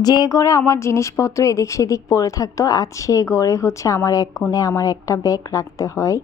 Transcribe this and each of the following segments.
যে ঘরে আমার জিনিসপত্র এদিক সেদিক পড়ে থাকতো, আজ সে ঘরে হচ্ছে আমার এক কোণে আমার একটা ব্যাগ রাখতে হয়।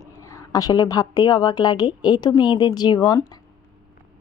আসলে ভাবতেই অবাক লাগে, এই তো মেয়েদের জীবন।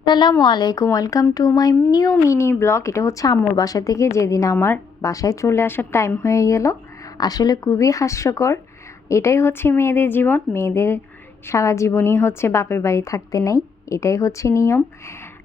আসসালামু আলাইকুম, welcome to my new mini blog. এটা হচ্ছে আম্মুর বাসা থেকে যেদিন আমার বাসায় চলে আসার টাইম হয়ে গেল। আসলে খুবই হাস্যকর। এটাই হচ্ছে মেয়েদের জীবন। মেয়েদের সারা জীবনই হচ্ছে বাপের বাড়ি থাকতে নেই। এটাই হচ্ছে নিয়ম।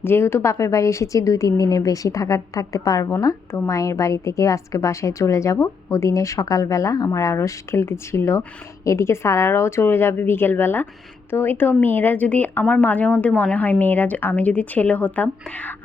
যেহেতু বাপের বাড়ি এসেছি, দুই, তিন দিনের বেশি থাকা, থাকতে পারব না। তো মায়ের বাড়ি থেকে আজকে বাসায় চলে যাব। ওদিনের সকালবেলা আমার আরও খেলতে ছিল। এদিকে সারারাও চলে যাবে বিকেলবেলা। তো এই তো মেয়েরা যদি, আমার মাঝে মধ্যে মনে হয় মেয়েরা আমি যদি ছেলে হতাম,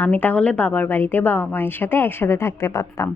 আমি তাহলে বাবার বাড়িতে বাবা মায়ের সাথে একসাথে থাকতে পারতাম।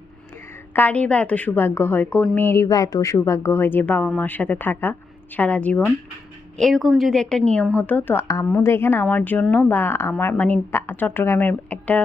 কারই বা এত সৌভাগ্য হয়? কোন মেয়েরই বা এত সৌভাগ্য হয় যে বাবা মার সাথে থাকা সারা জীবন? এরকম যদি একটা নিয়ম হতো, তো আম্মু দেখেন আমার জন্য বা আমার মানে চট্টগ্রামের একটা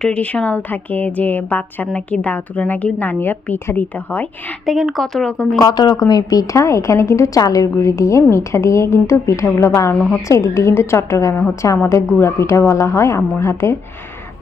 ট্রেডিশনাল থাকে যে বাচ্চার নাকি দাঁতুরে নাকি নানিরা পিঠা দিতে হয়। দেখেন কত রকমের কত রকমের পিঠা, এখানে কিন্তু চালের গুঁড়ি দিয়ে, মিঠা দিয়ে কিন্তু পিঠাগুলো বানানো হচ্ছে। এদিক দিয়ে কিন্তু চট্টগ্রামে হচ্ছে আমাদের গুঁড়া পিঠা বলা হয় আম্মুর হাতের।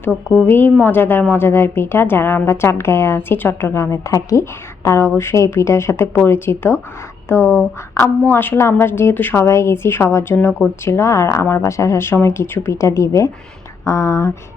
তো খুবই মজাদার মজাদার পিঠা। যারা আমরা চাটগাঁয়ে আছি, চট্টগ্রামে থাকি, তারা অবশ্যই এই পিঠার সাথে পরিচিত। তো আম্মু, আসলে আমরা যেহেতু সবাই গেছি, সবার জন্য করছিল আর আমার বাসায় আসার সময় কিছু পিঠা দিবে।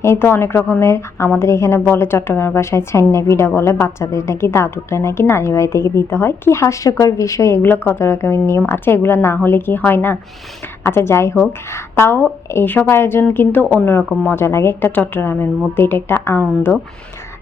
এই তো অনেক রকমের, আমাদের এখানে বলে চট্টগ্রামের বাসায় ছাইন্না পিঠা বলে, বাচ্চাদের নাকি উঠলে নাকি নানি বাড়ি থেকে দিতে হয়। কি হাস্যকর বিষয়, এগুলো কত রকমের নিয়ম? আচ্ছা এগুলো না হলে কি হয় না? আচ্ছা যাই হোক, তাও এইসব আয়োজন কিন্তু অন্যরকম মজা লাগে। একটা চট্টগ্রামের মধ্যে এটা একটা আনন্দ।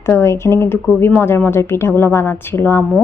তো এখানে কিন্তু খুবই মজার মজার পিঠাগুলো বানাচ্ছিল আমু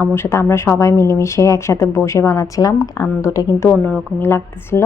আমুর সাথে আমরা সবাই মিলেমিশে একসাথে বসে বানাচ্ছিলাম। আনন্দটা কিন্তু অন্যরকমই লাগতেছিল।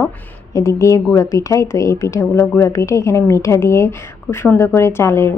এদিক দিয়ে গুঁড়া পিঠাই, তো এই পিঠাগুলো, গুঁড়া পিঠা এখানে মিঠা দিয়ে খুব সুন্দর করে চালের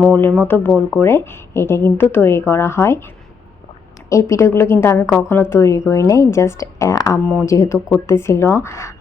মৌলের মতো বোল করে এটা কিন্তু তৈরি করা হয়। এই পিঠাগুলো কিন্তু আমি কখনো তৈরি করি নাই জাস্ট আম্মু যেহেতু করতেছিল,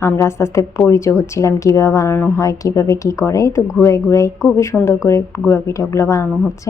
আমরা আস্তে আস্তে পরিচয় হচ্ছিলাম কীভাবে বানানো হয়, কীভাবে কি করে, তো ঘুরাই ঘুরাই খুবই সুন্দর করে গুঁড়া পিঠাগুলো বানানো হচ্ছে।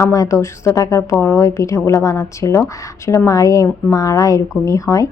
আম্মু এত অসুস্থ থাকার পরও এই পিঠাগুলো বানাচ্ছিল। আসলে মারি মারা এরকমই হয়।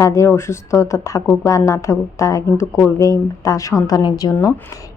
তাদের অসুস্থতা থাকুক আর না থাকুক, তারা কিন্তু করবেই তার সন্তানের জন্য।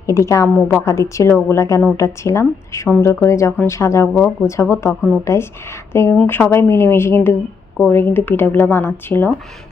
এদিকে আম্মু বকা দিচ্ছিল, ওগুলা কেন উঠাচ্ছিলাম? সুন্দর করে যখন সাজাবো, গুছাবো, তখন উঠাইস। তো সবাই মিলেমিশে কিন্তু করে কিন্তু পিঠাগুলো বানাচ্ছিল।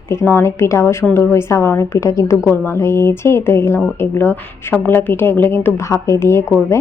দেখলাম অনেক পিঠা আবার সুন্দর হয়েছে, আবার অনেক পিঠা কিন্তু গোলমাল হয়ে গিয়েছে। তো এগুলো এগুলো, সবগুলো পিঠা এগুলো কিন্তু ভাপে দিয়ে করবে।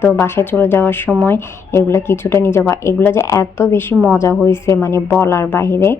তো বাসায় চলে যাওয়ার সময় এগুলো কিছুটা নিয়ে যাব এগুলো যে এত বেশি মজা হয়েছে মানে বলার বাইরে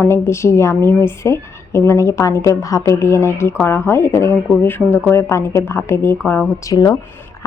অনেক বেশি ইয়ামি হয়েছে। এগুলো নাকি পানিতে ভাপে দিয়ে নাকি করা হয়। এটা দেখুন, খুবই সুন্দর করে পানিতে ভাপে দিয়ে করা হচ্ছিল।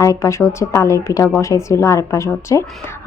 আরেক পাশে হচ্ছে তালের পিঠা বসাইছিল, আরেক পাশে হচ্ছে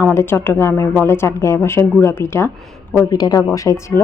আমাদের চট্টগ্রামের বলে চাটগাঁয়ের বসায় গুড়া পিঠা, ওই পিঠাটা বসাইছিল।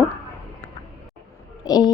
এই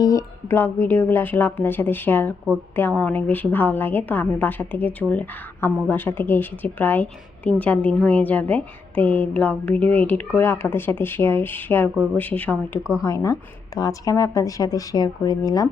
ব্লগ ভিডিওগুলো আসলে আপনাদের সাথে শেয়ার করতে আমার অনেক বেশি ভালো লাগে। তো আমি বাসা থেকে চলে, আম্মুর বাসা থেকে এসেছি প্রায় তিন চার দিন হয়ে যাবে। তো এই ব্লগ, ভিডিও এডিট করে আপনাদের সাথে শেয়ার শেয়ার করব সেই সময়টুকু হয় না। তো আজকে আমি আপনাদের সাথে শেয়ার করে নিলাম।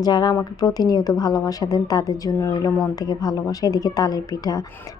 যারা আমাকে প্রতিনিয়ত ভালোবাসা দেন, তাদের জন্য রইল মন থেকে ভালোবাসা। এদিকে তালের পিঠা,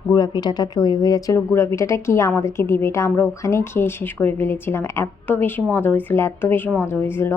গুঁড়া পিঠাটা তৈরি হয়ে যাচ্ছিল। গুঁড়া পিঠাটা কি আমাদেরকে দিবে? এটা আমরা ওখানেই খেয়ে শেষ করে ফেলেছিলাম। এত বেশি মজা হয়েছিল, এত বেশি মজা হয়েছিল।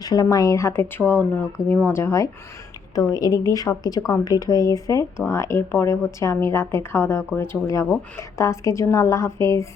আসলে মায়ের হাতের ছোঁয়া অন্যরকমই মজা হয়। তো এদিক দিয়ে সব কিছু কমপ্লিট হয়ে গেছে। তো এরপরে হচ্ছে আমি রাতের খাওয়া দাওয়া করে চলে যাব। তো আজকের জন্য আল্লাহ হাফেজ।